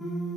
Mm-hmm.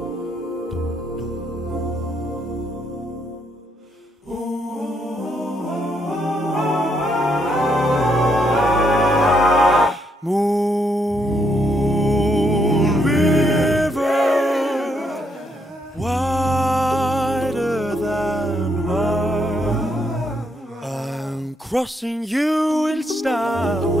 crossing you in style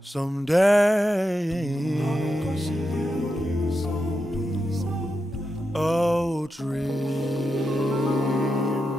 someday. Oh, dream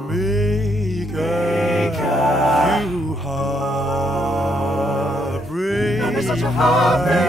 maker, you heartbreaker.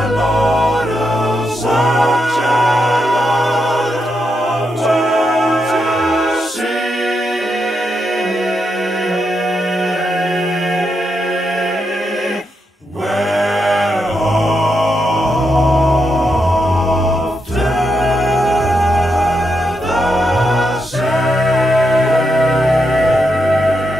Hello.